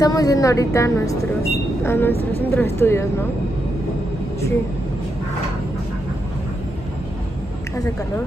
Estamos yendo ahorita a nuestros, a nuestro centro de estudios, ¿no? Sí. Hace calor.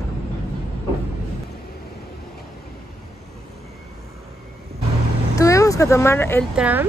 Tuvimos que tomar el tram,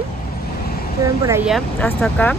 que ven por allá, hasta acá.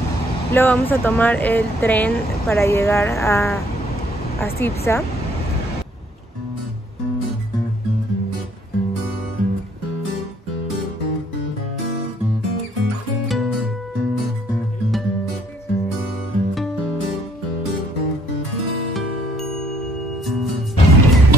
Luego vamos a tomar el tren para llegar a, a Cipsa.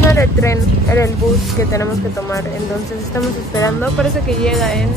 Era el tren, era el bus que tenemos que tomar. Entonces estamos esperando. Parece que llega en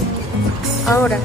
ahora.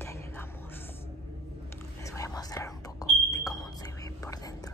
Ya llegamos. Les voy a mostrar un poco de cómo se ve por dentro.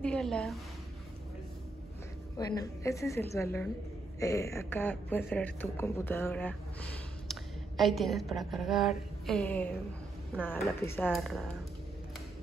Dígala. Bueno, este es el salón. Eh, acá puedes traer tu computadora. Ahí tienes para cargar. eh, nada, la pizarra.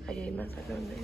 Ahí hay más salones.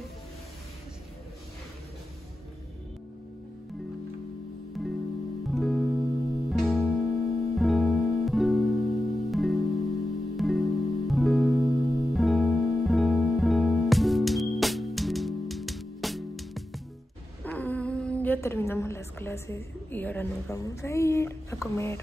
Mm, Ya terminamos las clases y ahora nos vamos a ir a comer.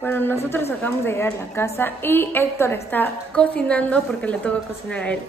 Bueno, nosotros acabamos de llegar a la casa y Héctor está cocinando porque le toca cocinar a él.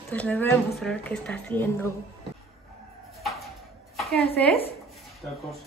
Entonces les voy a mostrar qué está haciendo. ¿Qué haces? Tacos.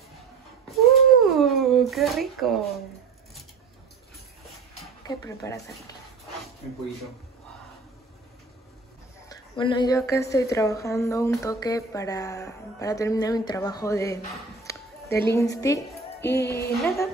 ¡Uh! ¡Qué rico! ¿Qué preparas aquí? Un poquito. Bueno, yo acá estoy trabajando un toque para, para terminar mi trabajo de, del Insti. Y nada,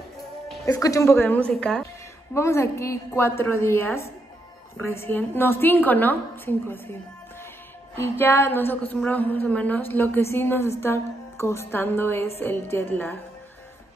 escucho un poco de música. Vamos aquí cuatro días recién. No, cinco, ¿no? Cinco, sí. Y ya nos acostumbramos más o menos. Lo que sí nos está costando es el jet lag.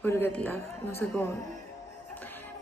O el jet lag, no sé cómo.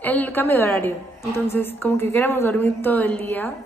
El cambio de horario. Entonces, como que queremos dormir todo el día.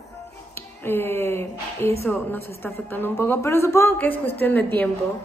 Eh, y eso nos está afectando un poco, pero supongo que es cuestión de tiempo.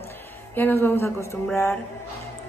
Ya nos vamos a acostumbrar.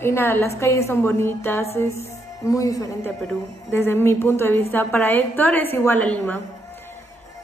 Y nada, las calles son bonitas, es muy diferente a Perú, desde mi punto de vista. Para Héctor es igual a Lima.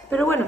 Pero bueno,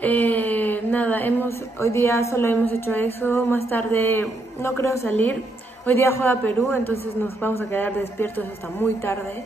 eh, nada, hemos, hoy día solo hemos hecho eso. Más tarde no creo salir. Hoy día juega Perú, entonces nos vamos a quedar despiertos hasta muy tarde.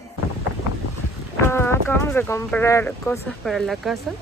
Ah, acabamos de comprar cosas para la casa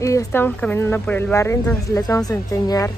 y estamos caminando por el barrio, entonces les vamos a enseñar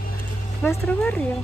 nuestro barrio.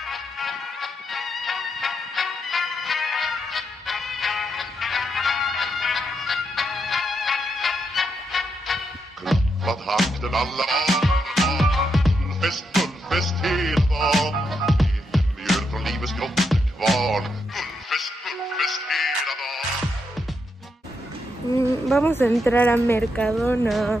Vamos a entrar a Mercadona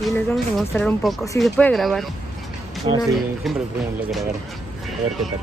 y les vamos a mostrar un poco, si se puede grabar. Si Ah, no, sí, siempre ponerle grabar. A ver qué tal.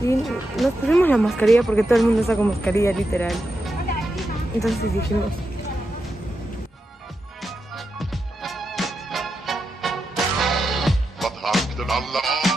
Y nos pusimos la mascarilla porque todo el mundo está con mascarilla literal. Entonces dijimos, Klappat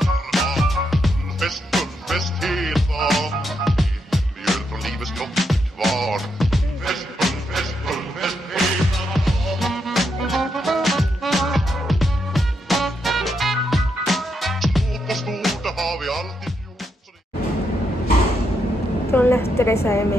las 3 a.m.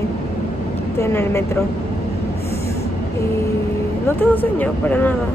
Estoy en el metro. Y no tengo sueño para nada.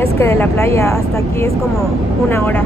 Es que de la playa hasta aquí es como una hora.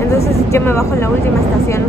Entonces yo me bajo en la última estación.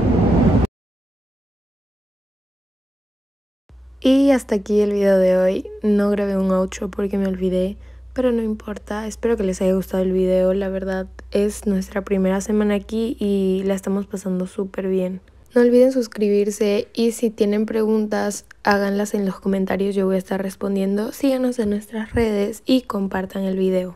Y hasta aquí el video de hoy. No grabé un outro porque me olvidé, pero no importa. Espero que les haya gustado el video. La verdad es nuestra primera semana aquí y la estamos pasando súper bien. No olviden suscribirse y si tienen preguntas, háganlas en los comentarios, yo voy a estar respondiendo. Síganos en nuestras redes y compartan el video.